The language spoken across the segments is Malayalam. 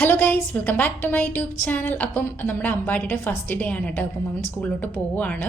Hello guys welcome back to my YouTube channel അപ്പം നമ്മുടെ അമ്പാടിയുടെ ഫസ്റ്റ് ഡേ ആണ് കേട്ടോ. അപ്പം അവൻ സ്കൂളിലോട്ട് പോവുകയാണ്.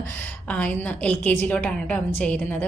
ഇന്ന് എൽ കെ ജിയിലോട്ടാണ് കേട്ടോ അവൻ ചേരുന്നത്.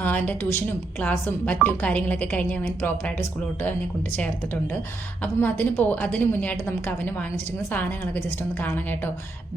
അവന്റെ ട്യൂഷനും ക്ലാസ്സും മറ്റു കാര്യങ്ങളൊക്കെ കഴിഞ്ഞ് അവൻ പ്രോപ്പറായിട്ട് സ്കൂളിലോട്ട് അവനെ കൊണ്ട് ചേർത്തിട്ടുണ്ട്. അപ്പം അതിന് പോ അതിന് മുന്നായിട്ട് നമുക്ക് അവന് വാങ്ങിച്ചിരിക്കുന്ന സാധനങ്ങളൊക്കെ ജസ്റ്റ് ഒന്ന് കാണാം കേട്ടോ.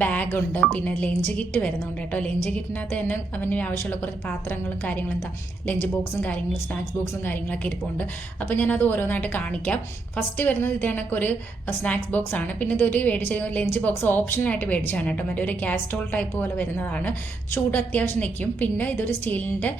ബാഗുണ്ട് പിന്നെ ലഞ്ച് കിറ്റ് വരുന്നുണ്ട് കേട്ടോ. ലഞ്ച് കിറ്റിനകത്ത് തന്നെ അവന് ആവശ്യമുള്ള കുറച്ച് പാത്രങ്ങളും കാര്യങ്ങളും എന്താ ലഞ്ച് ബോക്സും കാര്യങ്ങളും സ്നാക്സ് ബോക്സും കാര്യങ്ങളൊക്കെ ഇരിപ്പുണ്ട്. അപ്പോൾ ഞാനത് ഓരോന്നായിട്ട് കാണിക്കാം. ഫസ്റ്റ് വരുന്നത് ഇത് കണക്ക് ഒരു സ്നാക്സ് ബോക്സ് ആണ്. പിന്നെ ഇതൊരു മേടിച്ചിരിക്കുന്നത് ലഞ്ച് ബോക്സ് ഓപ്ഷനായിട്ട് മേടിച്ചാണ് കേട്ടോ. മറ്റേ ഒരു കാസ്ട്രോൾ ടൈപ്പ് പോലെ വരുന്നതാണ്. ചൂട് അത്യാവശ്യം നിൽക്കും പിന്നെ ഇതൊരു സ്റ്റീലിന്റെ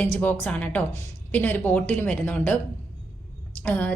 ലഞ്ച് ബോക്സ് ആണ് കേട്ടോ. പിന്നെ ഒരു ബോട്ടിലും വരുന്നുണ്ട്.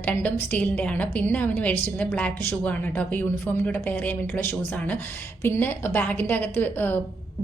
രണ്ടും സ്റ്റീലിന്റെ ആണ്. പിന്നെ അവന് മേടിച്ചിരുന്നത് ബ്ലാക്ക് ഷൂ ആണ് കേട്ടോ. അപ്പോൾ യൂണിഫോമിന്റെ കൂടെ പെയർ ചെയ്യാൻ വേണ്ടിയിട്ടുള്ള ഷൂസാണ് പിന്നെ ബാഗിന്റെ അകത്ത്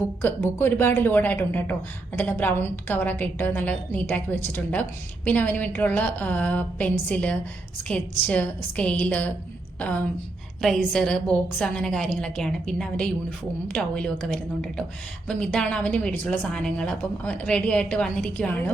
ബുക്ക് ബുക്ക് ഒരുപാട് ലോഡായിട്ടുണ്ട് കേട്ടോ അതെല്ലാം ബ്രൗൺ കവറൊക്കെ ഇട്ട് നല്ല നീറ്റാക്കി വെച്ചിട്ടുണ്ട്. പിന്നെ അവന് വേണ്ടിയിട്ടുള്ള pencil sketch scale eraser box അങ്ങനെ കാര്യങ്ങളൊക്കെയാണ്. പിന്നെ അവന്റെ യൂണിഫോമും ടവലും ഒക്കെ വരുന്നുണ്ട് കേട്ടോ അപ്പം ഇതാണ് അവന് മേടിച്ചുള്ള സാധനങ്ങൾ. അപ്പം അവൻ റെഡി ആയിട്ട് വന്നിരിക്കുവാണ്.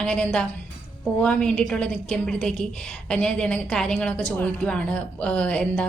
അങ്ങനെ എന്താ പോവാൻ വേണ്ടിയിട്ടുള്ള നിൽക്കുമ്പോഴത്തേക്ക് ഞാൻ ഇതേ കാര്യങ്ങളൊക്കെ ചോദിക്കുവാണ്. എന്താ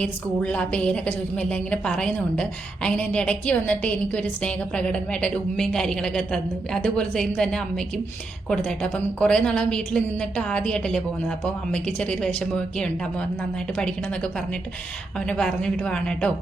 ഏത് സ്കൂളിലാ പേരൊക്കെ ചോദിക്കുമ്പോൾ എല്ലാം ഇങ്ങനെ പറയുന്നുണ്ട്. അങ്ങനെ എന്റെ ഇടയ്ക്ക് വന്നിട്ട് എനിക്കൊരു സ്നേഹപ്രകടനമായിട്ട് ഒരു ഉമ്മയും കാര്യങ്ങളൊക്കെ തന്നു. അതുപോലെ സെയിം തന്നെ അമ്മയ്ക്കും കൊടുത്തിട്ട്. അപ്പം കുറേ നാളാൻ വീട്ടിൽ നിന്നിട്ട് ആദ്യമായിട്ടല്ലേ പോകുന്നത്. അപ്പോൾ അമ്മയ്ക്ക് ചെറിയൊരു വിഷമമൊക്കെ ഉണ്ട് അമ്മ നന്നായിട്ട് പഠിക്കണം എന്നൊക്കെ പറഞ്ഞിട്ട് അവനെ പറഞ്ഞു വിടുവാണ് കേട്ടോ.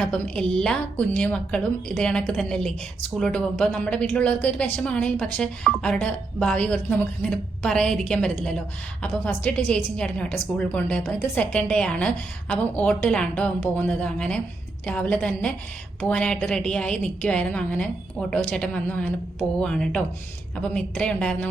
അപ്പം എല്ലാ കുഞ്ഞു മക്കളും ഇത് കണക്ക് തന്നെയല്ലേ? സ്കൂളിലോട്ട് പോകുമ്പോൾ നമ്മുടെ വീട്ടിലുള്ളവർക്ക് ഒരു വിഷമാണെങ്കിലും പക്ഷെ അവരുടെ ഭാവി കുറച്ച് നമുക്ക് അങ്ങനെ പറയാതിരിക്കാൻ പറ്റത്തില്ലല്ലോ. അപ്പം ഫസ്റ്റ് ഡേ ചേച്ചിയും ചേട്ടനും ആട്ടോ സ്കൂളിൽ കൊണ്ട് അപ്പം ഇത് സെക്കൻഡ് ഡേ ആണ്. അപ്പം ഓട്ടലാണ് കേട്ടോ അവൻ പോകുന്നത്? അങ്ങനെ രാവിലെ തന്നെ പോകാനായിട്ട് റെഡിയായി നിൽക്കുമായിരുന്നു അങ്ങനെ ഓട്ടോ ചേട്ടൻ വന്നു. അങ്ങനെ പോവാണ് കേട്ടോ. അപ്പം ഇത്രയും ഉണ്ടായിരുന്നു